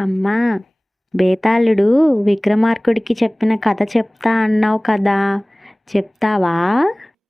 అమ్మా బేతాళుడు విక్రమార్కుడికి చెప్పిన కథ చెప్తా అన్నావు కదా. చెప్తావా?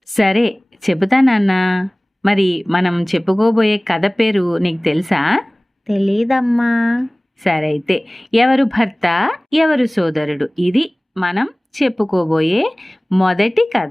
సరే చెబుతానన్నా మరి మనం చెప్పుకోబోయే కథ పేరు నీకు తెలుసా? తెలీదమ్మా. సరే అయితే ఎవరు భర్త ఎవరు సోదరుడు? ఇది మనం చెప్పుకోబోయే మొదటి కథ.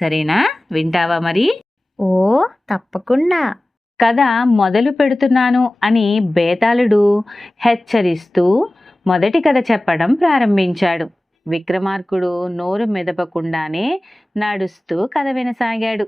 సరేనా? వింటావా మరి? ఓ తప్పకుండా. కథ మొదలు పెడుతున్నాను అని బేతాళుడు హెచ్చరిస్తూ మొదటి కథ చెప్పడం ప్రారంభించాడు. విక్రమార్కుడు నోరు మెదపకుండానే నడుస్తూ కథ వినసాగాడు.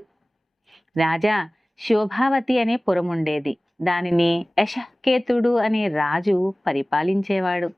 రాజా శోభావతి అనే పురం ఉండేది దానిని యశకేతుడు అనే రాజు పరిపాలించేవాడు.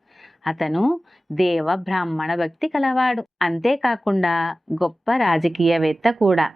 అతను దేవ బ్రాహ్మణ భక్తి కలవాడు. అంతేకాకుండా గొప్ప రాజకీయవేత్త కూడా.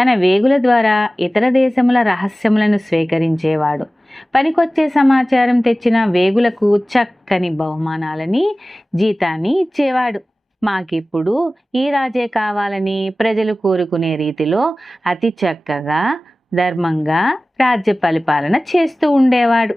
తన వేగుల ద్వారా ఇతర దేశముల రహస్యములను స్వీకరించేవాడు. పనికొచ్చే సమాచారం తెచ్చిన వేగులకు చక్కని బహుమానాలని జీతాన్ని ఇచ్చేవాడు. మాకిప్పుడు ఈ రాజే కావాలని ప్రజలు కోరుకునే రీతిలో అతి చక్కగా ధర్మంగా రాజ్య పరిపాలన చేస్తూ ఉండేవాడు.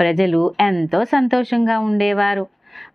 ప్రజలు ఎంతో సంతోషంగా ఉండేవారు.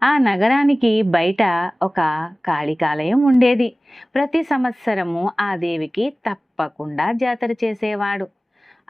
ఆ నగరానికి బయట ఒక కాళికాలయం ఉండేది. ప్రతి సంవత్సరము ఆ దేవికి తప్పకుండా జాతర చేసేవాడు.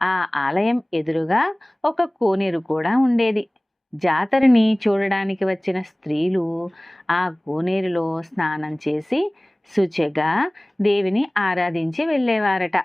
ఆ ఆలయం ఎదురుగా ఒక కోనేరు కూడా ఉండేది. జాతరని చూడడానికి వచ్చిన స్త్రీలు ఆ కోనేరులో స్నానం చేసి శుచిగా దేవిని ఆరాధించి వెళ్ళేవారట.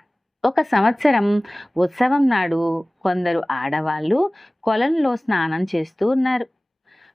ఒక సంవత్సరం ఉత్సవం నాడు కొందరు ఆడవాళ్ళు కొలంలో స్నానం చేస్తూ ఉన్నారు.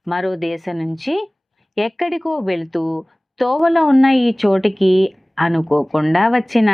మరో దేశం నుంచి ఎక్కడికో వెళుతూ తోవలో ఉన్న ఈ చోటికి అనుకోకుండా వచ్చిన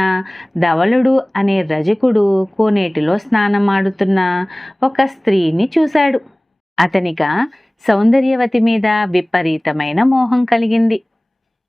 ధవలుడు అనే రజకుడు కోనేటిలో స్నానమాడుతున్న ఒక స్త్రీని చూశాడు. అతనిక సౌందర్యవతి మీద విపరీతమైన మోహం కలిగింది.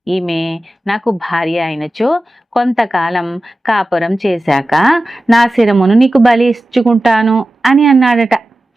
ఈమె నాకు భార్య అయినచో కొంతకాలం కాపురం చేశాక నా శిరమును నీకు బలి ఇచ్చుకుంటాను అని అన్నాడట.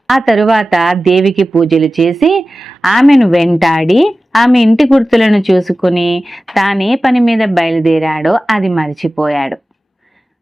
తరువాత దేవికి పూజలు చేసి ఆమెను వెంటాడి ఆమె ఇంటి గుర్తులను చూసుకుని తానే పని మీద బయలుదేరాడో అది మర్చిపోయాడు.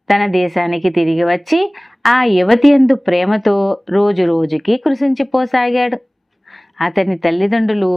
తన దేశానికి తిరిగి వచ్చి ఆ యువతి ఎందు ప్రేమతో రోజు రోజుకి కృషించిపోసాగాడు అతని తల్లిదండ్రులు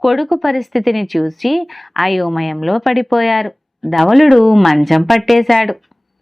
కొడుకు పరిస్థితిని చూసి అయోమయంలో పడిపోయారు. ధవలుడు మంచం పట్టేశాడు.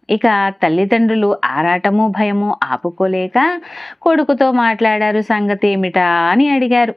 ఇక తల్లిదండ్రులు ఆరాటము భయము ఆపుకోలేక కొడుకుతో మాట్లాడారు సంగతి ఏమిటా అని అడిగారు.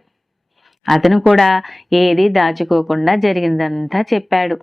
అతను కూడా ఏది దాచుకోకుండా జరిగిందంతా చెప్పాడు.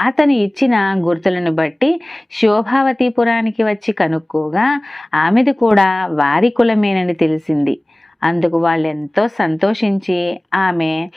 అతను ఇచ్చిన గుర్తులను బట్టి శోభావతిపురానికి వచ్చి కనుక్కోగా ఆమెది కూడా వారి కులమేనని తెలిసింది. అందుకు వాళ్ళెంతో సంతోషించి ఆమె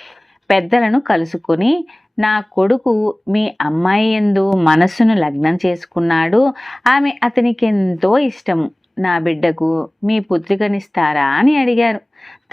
పెద్దలను కలుసుకుని నా కొడుకు మీ అమ్మాయి ఎందు మనస్సును లగ్నం చేసుకున్నాడు. ఆమె అతనికి ఎంతో ఇష్టము నా బిడ్డకు మీ పుత్రికనిస్తారా అని అడిగారు.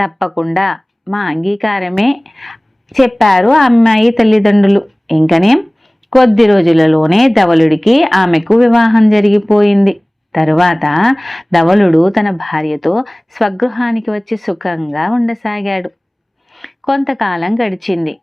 తప్పకుండా మా అంగీకారమే చెప్పారు అమ్మాయి తల్లిదండ్రులు. ఇంకనే కొద్ది రోజులలోనే ధవలుడికి ఆమెకు వివాహం జరిగిపోయింది. తరువాత ధవలుడు తన భార్యతో స్వగృహానికి వచ్చి సుఖంగా ఉండసాగాడు. కొంతకాలం గడిచింది.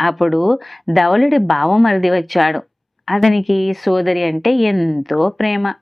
అప్పుడు ధవలుడి బావమరిది వచ్చాడు. అతనికి సోదరి అంటే ఎంతో ప్రేమ.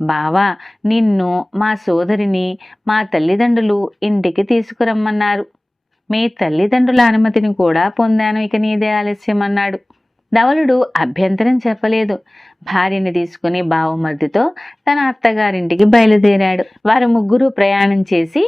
బావా నిన్ను మా సోదరిని మా తల్లిదండ్రులు ఇంటికి తీసుకురమ్మన్నారు. మీ తల్లిదండ్రుల అనుమతిని కూడా పొందాను ఇక నీదే ఆలస్యం అన్నాడు ధవలుడు అభ్యంతరం చెప్పలేదు. భార్యని తీసుకుని బావమర్దితో తన అత్తగారింటికి బయలుదేరాడు. వారు ముగ్గురు ప్రయాణం చేసి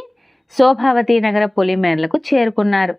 శోభావతి నగర పొలిమేరలకు చేరుకున్నారు.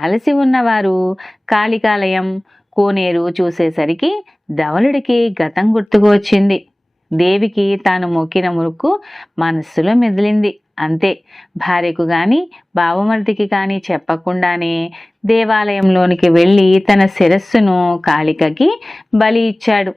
అలసి ఉన్నవారు కాళికాలయం కోనేరు చూసేసరికి ధవలుడికి గతం గుర్తుకు వచ్చింది. దేవికి తాను మొక్కిన మురుకు మనస్సులో మెదిలింది. అంతే. భార్యకు గాని బావమర్దికి కానీ చెప్పకుండానే దేవాలయంలోనికి వెళ్ళి తన శిరస్సును కాళికకి బలి ఇచ్చాడు.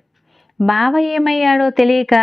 బావ ఏమయ్యాడో తెలియక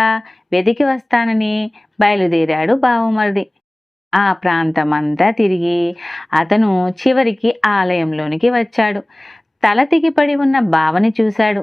వెతికి వస్తానని బయలుదేరాడు బావమరిది. ఆ ప్రాంతమంతా తిరిగి అతను చివరికి ఆలయంలోనికి వచ్చాడు. తల తిగిపడి ఉన్న బావని చూశాడు.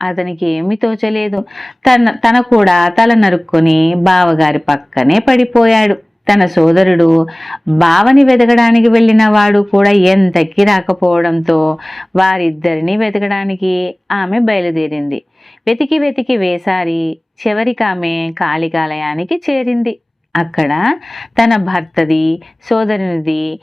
అతనికి ఏమీ తోచలేదు. తన తన కూడా తల నరుక్కొని బావగారి పక్కనే పడిపోయాడు. తన సోదరుడు బావని వెతకడానికి వెళ్ళిన వాడు కూడా ఎంతకి రాకపోవడంతో వారిద్దరిని వెతకడానికి ఆమె బయలుదేరింది. వెతికి వెతికి వేసారి చివరికి ఆమె కాళికాలయానికి చేరింది. అక్కడ తన భర్తది సోదరునిది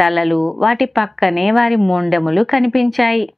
తలలు వాటి పక్కనే వారి మొండెములు కనిపించాయి.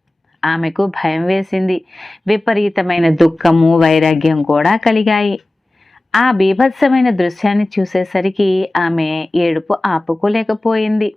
ఆమెకు భయం వేసింది. విపరీతమైన దుఃఖము వైరాగ్యం కూడా కలిగాయి. ఆ బీభత్సమైన దృశ్యాన్ని చూసేసరికి ఆమె ఏడుపు ఆపుకోలేకపోయింది.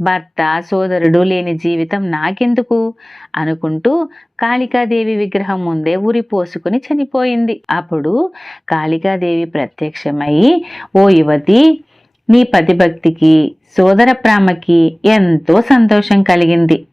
భర్త సోదరుడు లేని జీవితం నాకెందుకు? అనుకుంటూ కాళికాదేవి విగ్రహం ముందే ఉరి పోసుకుని చనిపోయింది. అప్పుడు కాళికాదేవి ప్రత్యక్షమయ్యి ఓ యువతి నీ పతిభక్తికి సోదర ప్రేమకి ఎంతో సంతోషం కలిగింది.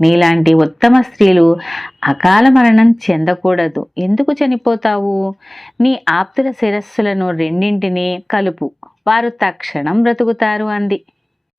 నీలాంటి ఉత్తమ స్త్రీలు అకాల మరణం చెందకూడదు. ఎందుకు చనిపోతావు? నీ ఆప్తుల శిరస్సులను రెండింటినీ కలుపు. వారు తక్షణం బ్రతుకుతారు అంది.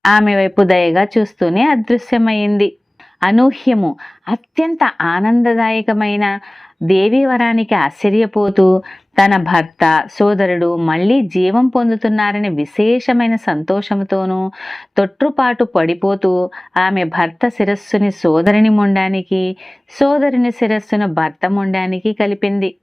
ఆమె వైపు దయగా చూస్తూనే అదృశ్యమైంది. అనూహ్యము అత్యంత ఆనందదాయకమైన దేవీవరానికి ఆశ్చర్యపోతూ తన భర్త సోదరుడు మళ్ళీ జీవం పొందుతున్నారని విశేషమైన సంతోషంతోనూ తొట్టుపాటు పడిపోతూ ఆమె భర్త శిరస్సుని సోదరుని మొండానికి సోదరుని శిరస్సును భర్త మొండానికి కలిపింది.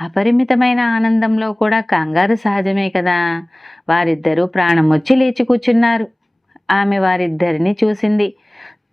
అపరిమితమైన ఆనందంలో కూడా కంగారు సహజమే కదా? వారిద్దరూ ప్రాణం వచ్చి లేచి కూర్చున్నారు. ఆమె వారిద్దరిని చూసింది.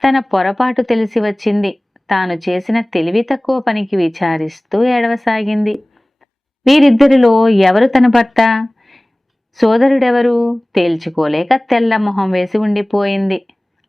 తన పొరపాటు తెలిసి వచ్చింది. తాను చేసిన తెలివి తక్కువ పనికి విచారిస్తూ ఏడవసాగింది. వీరిద్దరిలో ఎవరు తన భర్త? సోదరుడెవరు? తేల్చుకోలేక తెల్ల మొహం వేసి ఉండిపోయింది.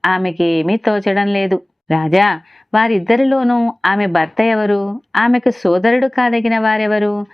ఆమెకి ఏమీ తోచడం లేదు. రాజా వారిద్దరిలోనూ ఆమె భర్త ఎవరు? ఆమెకు సోదరుడు కాదగిన వారెవరు?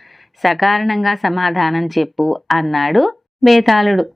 సకారణంగా సమాధానం చెప్పు అన్నాడు బేతాళుడు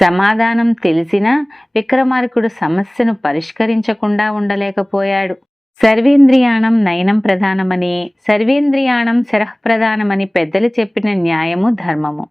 సమాధానం తెలిసినా విక్రమార్కుడు సమస్యను పరిష్కరించకుండా ఉండలేకపోయాడు. సర్వేంద్రియాణం నయనం ప్రధానమని సర్వేంద్రియాణం శరః ప్రధానమని పెద్దలు చెప్పిన న్యాయము ధర్మము.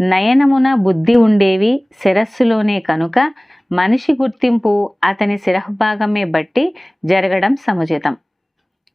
నయనమున బుద్ధి ఉండేవి శిరస్సులోనే కనుక మనిషి గుర్తింపు అతని శిరఃభాగమే బట్టి జరగడం సముచితం.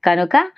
కనుక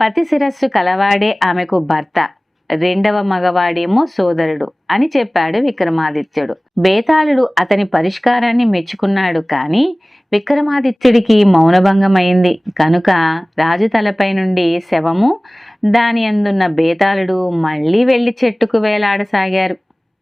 పతి శిరస్సు కలవాడే ఆమెకు భర్త. రెండవ మగవాడేమో సోదరుడు అని చెప్పాడు విక్రమాదిత్యుడు. బేతాళుడు అతని పరిష్కారాన్ని మెచ్చుకున్నాడు కానీ విక్రమాదిత్యుడికి మౌనభంగమైంది. కనుక రాజు తలపై నుండి శవము దాని అందున్న బేతాళుడు మళ్ళీ వెళ్ళి చెట్టుకు వేలాడసాగారు.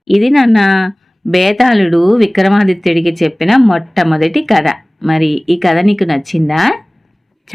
ఇది నన్న బేతాళుడు విక్రమాదిత్యుడికి చెప్పిన మొట్టమొదటి కథ. మరి ఈ కథ నీకు నచ్చిందా?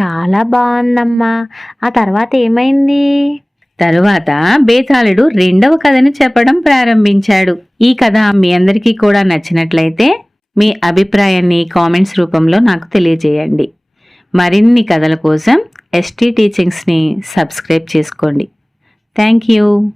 చాలా బాగుందమ్మా ఆ తర్వాత ఏమైంది? తరువాత బేతాళుడు రెండవ కథను చెప్పడం ప్రారంభించాడు. ఈ కథ మీ అందరికీ కూడా నచ్చినట్లయితే మీ అభిప్రాయాన్ని కామెంట్స్ రూపంలో నాకు తెలియజేయండి. మరిన్ని కథల కోసం ఎస్టీ టీచింగ్స్ని సబ్స్క్రైబ్ చేసుకోండి. Thank you.